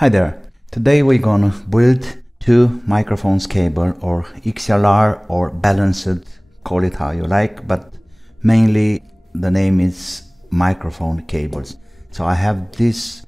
Hi there. Today we're gonna build two microphones cable or XLR or balanced, call it how you like, but mainly the name is microphone cables. So I have these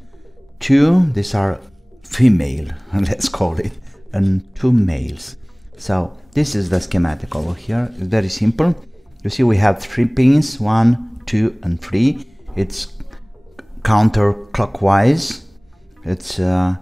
two, these are female, let's call it, and two males. So this is the schematic over here. It's very simple. You see we have three pins, one, two, and three. It's counterclockwise it's uh,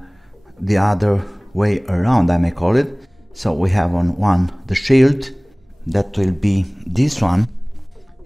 the other way around I may call it. So we have on one the shield. That will be this one.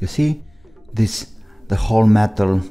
You see this the whole metal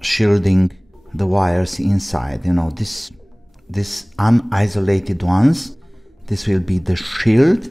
shielding the wires inside you know this this unisolated ones. This will be the shield.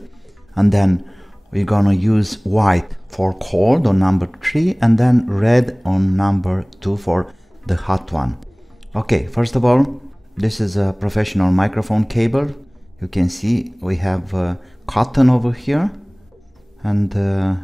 And then we're gonna use white for cold on number three and then red on number two for the hot one okay first of all this is a professional microphone cable. You can see we have uh, cotton over here. And uh,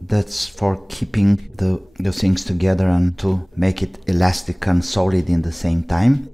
that's for keeping the, the things together and to make it elastic and solid in the same time.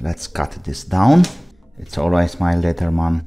Let's cut this down. It's always my Leatherman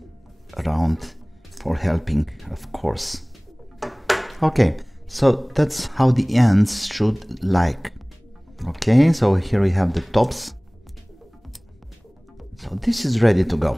around for helping of course. Okay so that's how the ends should like okay so here we have the tops. So this is ready to go.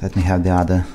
Let me have the other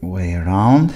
way around.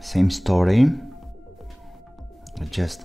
Same story. Just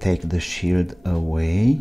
take the shield away.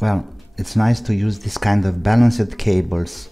Well it's nice to use this kind of balanced cables.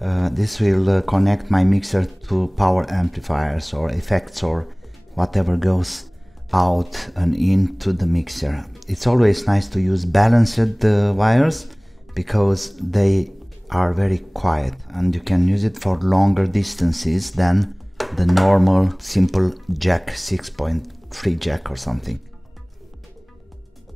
Uh, this will uh, connect my mixer to power amplifiers or effects or whatever goes out and into the mixer. It's always nice to use balanced uh, wires because they are very quiet and you can use it for longer distances than the normal simple jack 6.3 jack or something.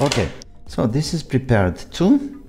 Okay, so this is prepared too.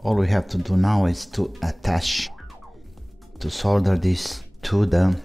All we have to do now is to attach, to solder this to the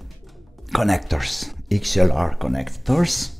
connectors, XLR connectors.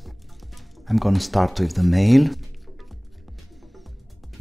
I'm gonna start with the male.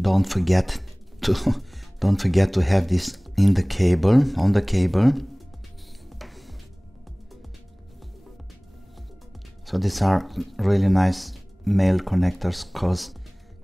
Don't forget to don't forget to have this in the cable, on the cable. So these are really nice male connectors because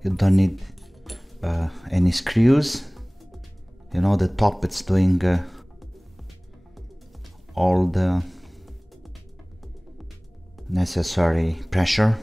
you don't need uh, any screws. You know the top it's doing uh, all the necessary pressure.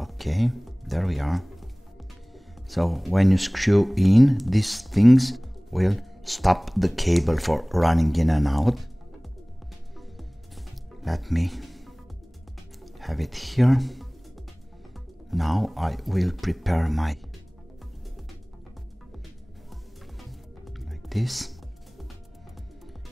Okay there we are. So when you screw in these things will stop the cable for running in and out. Let me have it here now I will prepare my like this.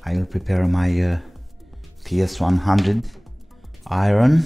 I will prepare my uh, TS100 iron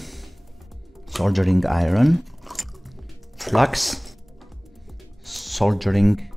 soldering iron flux soldering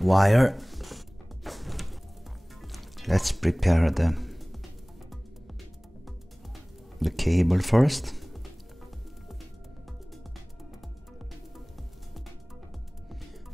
wire. Let's prepare the the cable first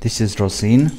This is rosin,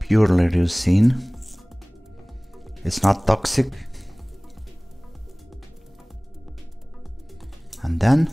purely rosin. It's not toxic. And then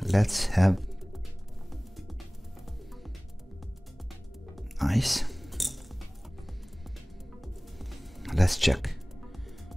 let's have nice. Let's check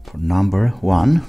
for number one.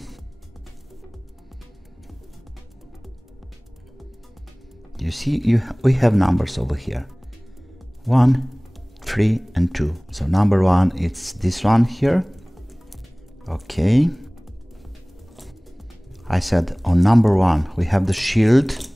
you see you we have numbers over here one three and two. So number one it's this one here. Okay. I said on number one we have the shield.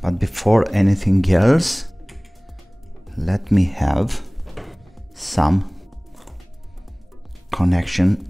But before anything else let me have some connection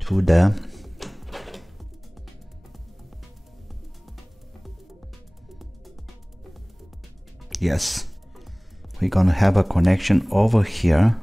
to the yes. We're gonna have a connection over here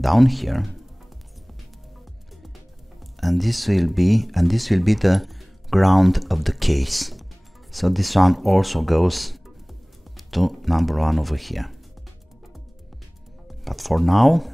down here. And this will be and this will be the ground of the case. So this one also goes to number one over here. But for now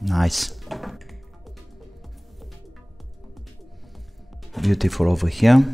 nice. Beautiful over here.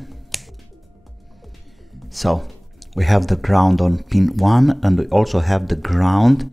So we have the ground on pin 1 and we also have the ground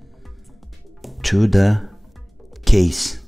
to the case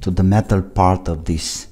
to the metal part of this.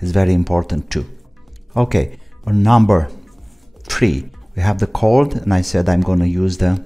Is very important too. Okay on number 3 we have the cold and I said I'm gonna use the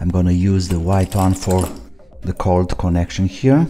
I'm gonna use the white one for the cold connection here.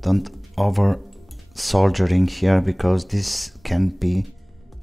Don't over soldering here because this can be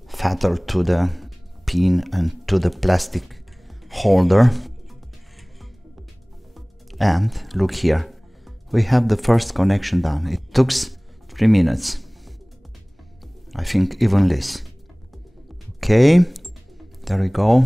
fatal to the pin and to the plastic holder and look here we have the first connection done. It took three minutes. I think even less. Okay, there we go.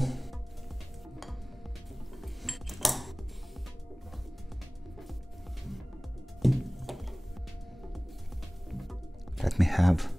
Let me have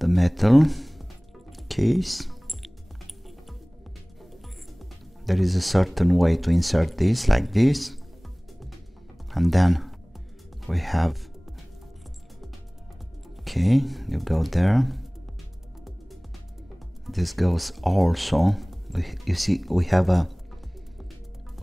the metal case. There is a certain way to insert this like this and then we have okay you go there. This goes also. We, you see we have a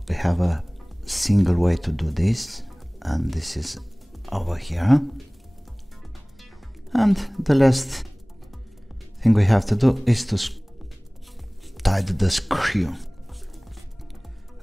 we have a single way to do this. And this is over here. And the last thing we have to do is to tighten the screw.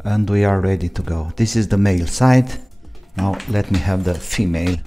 And we are ready to go. This is the male side now let me have the female.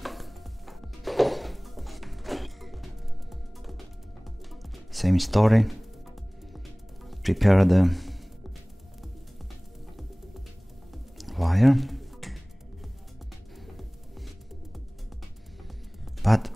Same story. Prepare the wire. But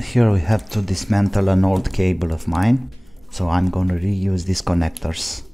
here we have to dismantle an old cable of mine. So I'm going to reuse these connectors.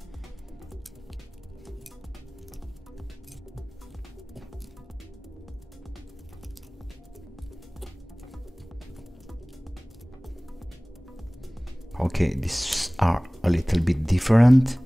Okay these are a little bit different.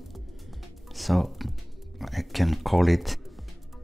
So I can call it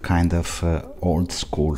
kind of uh, old school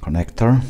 connector.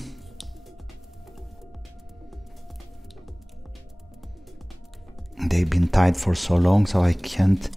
They've been tied for so long so I can't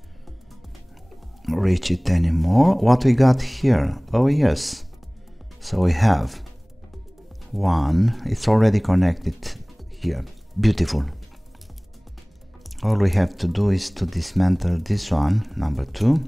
reach it anymore. What we got here? Oh yes. So we have one. It's already connected here. Beautiful all we have to do is to dismantle this one number two.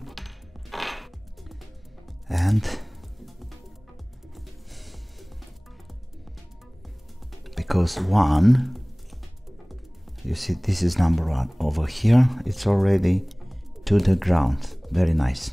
And because one you see this is number one over here. It's already to the ground. Very nice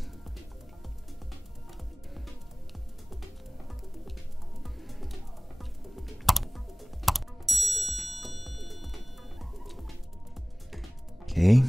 okay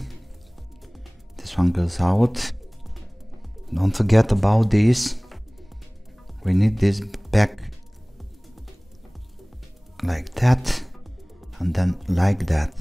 this one goes out. Don't forget about this. We need this back like that and then like that.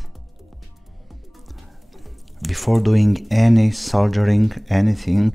Before doing any soldering anything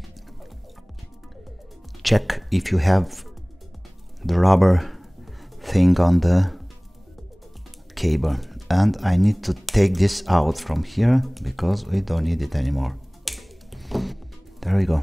check if you have the rubber thing on the cable and I need to take this out from here because we don't need it anymore. There we go.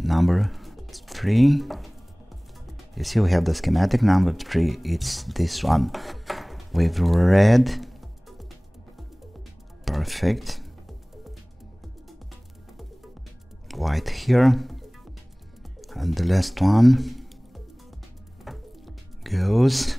Number 3 you see we have the schematic number 3 it's this one. With red perfect. White here and the last one goes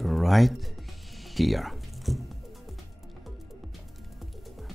right here.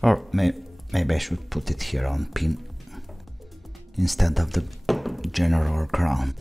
Or may, maybe I should put it here on pin instead of the general ground.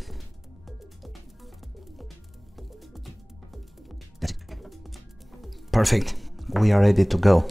Perfect. We are ready to go.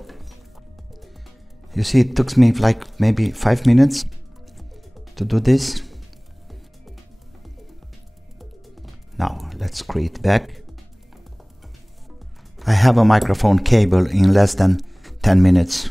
You see it took me like maybe five minutes to do this. Now let's create back. I have a microphone cable in less than 10 minutes.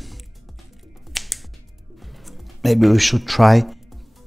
Maybe we should try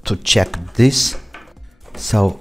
to check this. So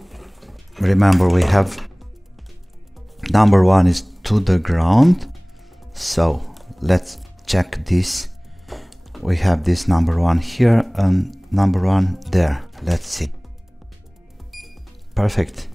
remember we have number one is to the ground. So let's check this. We have this number one here and number one there. Let's see. Perfect.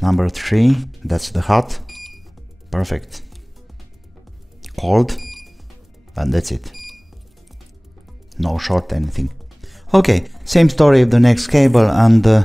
Number three that's the hot. Perfect. Cold. And that's it. No short anything. Okay same story of the next cable and uh,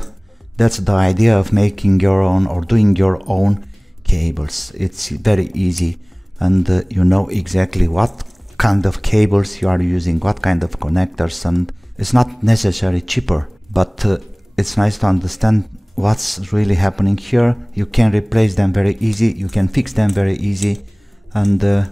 that's the idea of making your own or doing your own cables. It's very easy and uh, you know exactly what kind of cables you are using, what kind of connectors, and it's not necessarily cheaper, but uh, it's nice to understand what's really happening here. You can replace them very easy, you can fix them very easy, and uh,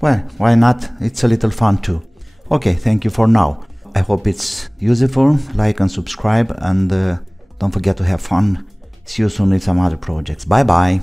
well, why not? It's a little fun too. Okay, thank you for now. I hope it's useful. Like and subscribe, and uh, don't forget to have fun. See you soon with some other projects. Bye bye.